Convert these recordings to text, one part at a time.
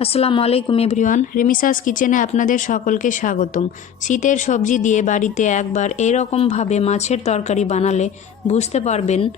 আসসালামু আলাইকুম এভরিওয়ান। রেমিসাস কিচেনে আপনাদের সকলকে স্বাগতম। শীতের সবজি দিয়ে বাড়িতে একবার এরকমভাবে মাছের তরকারি বানালে বুঝতে পারবেন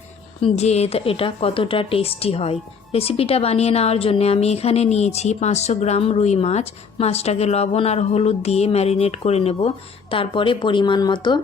যে এটা- কতটা টেস্টি হয়। রেসিপিটা বানিয়ে নেওয়ার জন্য আমি এখানে নিয়েছি পাঁচশো গ্রাম রুই মাছ। মাছটাকে লবণ আর হলুদ দিয়ে ম্যারিনেট করে নেব। তারপরে পরিমাণ মতো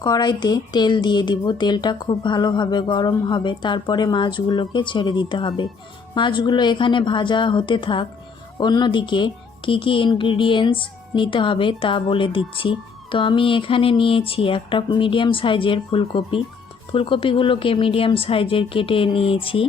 কড়াইতে তেল দিয়ে দিব। তেলটা খুব ভালোভাবে গরম হবে। তারপরে মাছগুলোকে ছেড়ে দিতে হবে। মাছগুলো এখানে ভাজা হতে থাক। অন্যদিকে কি কি ইনগ্রিডিয়েন্টস নিতে হবে তা বলে দিচ্ছি। তো আমি এখানে নিয়েছি একটা মিডিয়াম সাইজের ফুলকপি। ফুলকপিগুলোকে মিডিয়াম সাইজের কেটে নিয়েছি।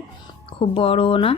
খুব বড়ও না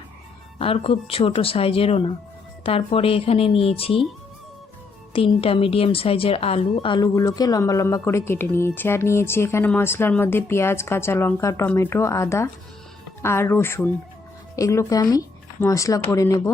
আর খুব ছোট সাইজেরও না। তারপরে এখানে নিয়েছি তিনটা মিডিয়াম সাইজের আলু। আলুগুলোকে লম্বা লম্বা করে কেটে নিয়েছি। আর নিয়েছি এখানে মশলার মধ্যে পেঁয়াজ, কাঁচা লঙ্কা, টমেটো, আদা আর রসুন। এগুলোকে আমি মশলা করে নেব।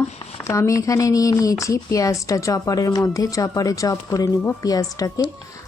তো আমি এখানে নিয়ে নিয়েছি পেঁয়াজটা চপারের মধ্যে। চপারে চপ করে নেব পেঁয়াজটাকে।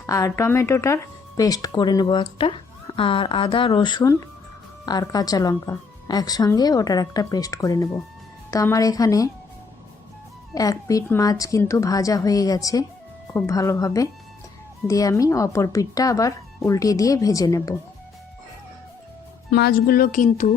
আর টমেটোটার পেস্ট করে নেব একটা। আর আদা, রসুন আর কাঁচা লঙ্কা একসঙ্গে ওটার একটা পেস্ট করে নেব। তো আমার এখানে এক পিঠ মাছ কিন্তু ভাজা হয়ে গেছে খুব ভালোভাবে। দিয়ে আমি অপর পিঠটা আবার উল্টিয়ে দিয়ে ভেজে নেব। মাছগুলো কিন্তু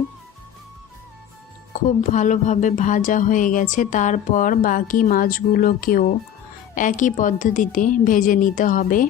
খুব ভালোভাবে ভাজা হয়ে গেছে। তারপর বাকি মাছগুলোকেও একই পদ্ধতিতে ভেজে নিতে হবে।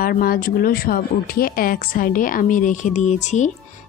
আর মাছগুলো সব উঠিয়ে এক সাইডে আমি রেখে দিয়েছি।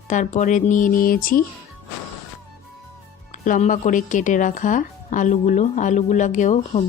তারপরে নিয়ে নিয়েছি লম্বা করে কেটে রাখা আলুগুলো। আলুগুলোকেও খুব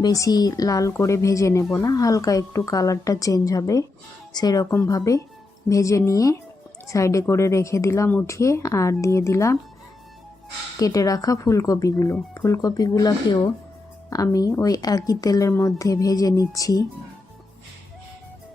বেশি লাল করে ভেজে নেব না, হালকা একটু কালারটা চেঞ্জ হবে। সেরকমভাবে ভেজে নিয়ে সাইডে করে রেখে দিলাম, উঠিয়ে আর দিয়ে দিলাম। কেটে রাখা ফুলকপিগুলো। ফুলকপিগুলোকেও আমি ওই একই তেলের মধ্যে ভেজে নিচ্ছি।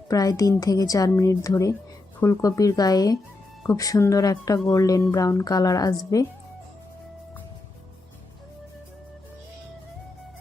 প্রায় তিন থেকে চার মিনিট ধরে ফুলকপির গায়ে খুব সুন্দর একটা গোল্ডেন ব্রাউন কালার আসবে।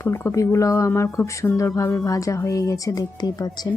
ফুলকপিগুলোও আমার খুব সুন্দরভাবে ভাজা হয়ে গেছে, দেখতেই পাচ্ছেন।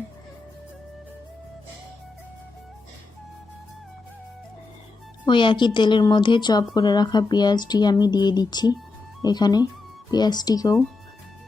ওই একই তেলের মধ্যে চপ করে রাখা পেঁয়াজটি আমি দিয়ে দিচ্ছি। এখানে পেঁয়াজটিকেও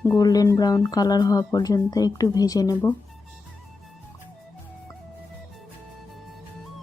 গোল্ডেন ব্রাউন কালার হওয়া পর্যন্ত একটু ভেজে নেব।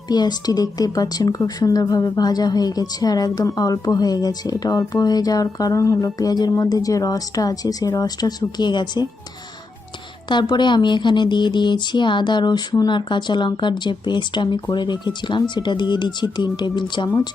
পেঁয়াজটি দেখতেই পাচ্ছেন খুব সুন্দরভাবে ভাজা হয়ে গেছে আর একদম অল্প হয়ে গেছে। এটা অল্প হয়ে যাওয়ার কারণ হলো পেঁয়াজের মধ্যে যে রসটা আছে, সেই রসটা শুকিয়ে গেছে। তারপরে আমি এখানে দিয়ে দিয়েছি আদা, রসুন আর কাঁচা লঙ্কার যে পেস্ট আমি করে রেখেছিলাম, সেটা দিয়ে দিচ্ছি তিন টেবিল চামচ।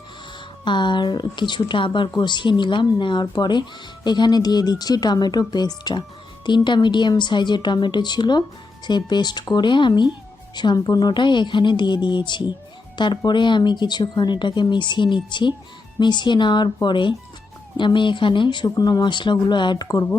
আর কিছুটা আবার কষিয়ে নিলাম, নেওয়ার পরে এখানে দিয়ে দিচ্ছি টমেটো পেস্টটা তিনটা মিডিয়াম সাইজের টমেটো ছিল, সেই পেস্ট করে আমি সম্পূর্ণটাই এখানে দিয়ে দিয়েছি। তারপরে আমি কিছুক্ষণ এটাকে মিশিয়ে নিচ্ছি। মিশিয়ে নেওয়ার পরে আমি এখানে শুকনো মশলাগুলো অ্যাড করব।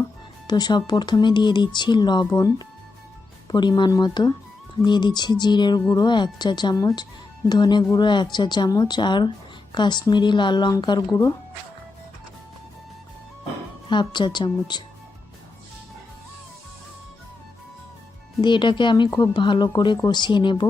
তো সব প্রথমে দিয়ে দিচ্ছি লবণ পরিমাণ মতো। দিয়ে দিচ্ছি জিরের গুঁড়ো এক চা চামচ, ধনে গুঁড়ো এক চা চামচ আর কাশ্মীরি লাল লঙ্কার গুঁড়ো হাফ চা চামচ। দিয়ে এটাকে আমি খুব ভালো করে কষিয়ে নেব,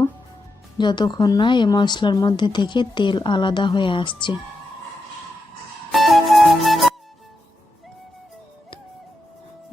যতক্ষণ না এই মশলার মধ্যে থেকে তেল আলাদা হয়ে আসছে।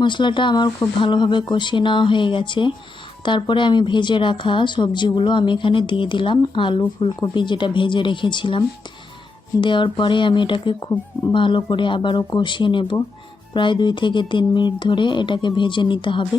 মশলাটা আমার খুব ভালোভাবে কষিয়ে নেওয়া হয়ে গেছে। তারপরে আমি ভেজে রাখা সবজিগুলো আমি এখানে দিয়ে দিলাম। আলু, ফুলকপি যেটা ভেজে রেখেছিলাম। দেওয়ার পরে আমি এটাকে খুব ভালো করে আবারও কষিয়ে নেব। প্রায় দুই থেকে তিন মিনিট ধরে এটাকে ভেজে নিতে হবে।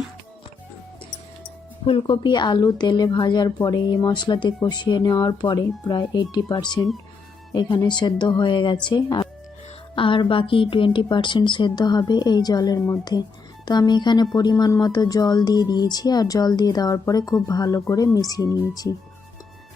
ফুলকপি, আলু, তেলে ভাজার পরে, এই মশলাতে কষিয়ে নেওয়ার পরে প্রায় এইটটি পারসেন্ট এখানে সেদ্ধ হয়ে গেছে। আর আর বাকি টোয়েন্টি পারসেন্ট সেদ্ধ হবে এই জলের মধ্যে। তো আমি এখানে পরিমাণ মতো জল দিয়ে দিয়েছি আর জল দিয়ে দেওয়ার পরে খুব ভালো করে মিশিয়ে নিয়েছি।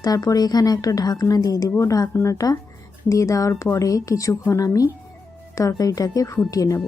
তারপরে এখানে একটা ঢাকনা দিয়ে দিব। ঢাকনাটা দিয়ে দেওয়ার পরে কিছুক্ষণ আমি তরকারিটাকে ফুটিয়ে নেব,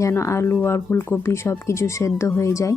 যেন আলু আর ফুলকপি সব কিছু সেদ্ধ হয়ে যায়।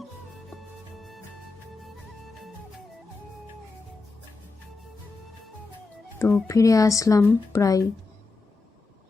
তো ফিরে আসলাম প্রায়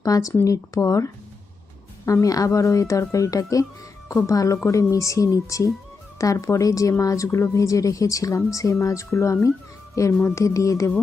পাঁচ মিনিট পর। আমি আবারও এই তরকারিটাকে খুব ভালো করে মিশিয়ে নিচ্ছি। তারপরে যে মাছগুলো ভেজে রেখেছিলাম, সেই মাছগুলো আমি এর মধ্যে দিয়ে দেব।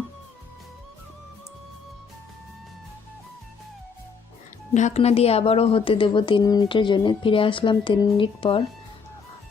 ঢাকনা দিয়ে আবারও হতে দেব তিন মিনিটের জন্য। ফিরে আসলাম তিন মিনিট পর।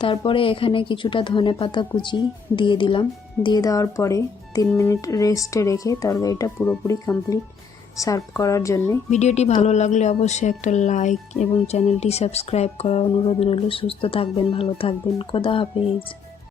তারপরে এখানে কিছুটা ধনে পাতা কুচি দিয়ে দিলাম। দিয়ে দেওয়ার পরে তিন মিনিট রেস্টে রেখে তরকারিটা পুরোপুরি কমপ্লিট সার্ভ করার জন্য। ভিডিওটি ভালো লাগলে অবশ্যই একটা লাইক এবং চ্যানেলটি সাবস্ক্রাইব করার অনুরোধ রইল। সুস্থ থাকবেন, ভালো থাকবেন। খোদা হাফেজ।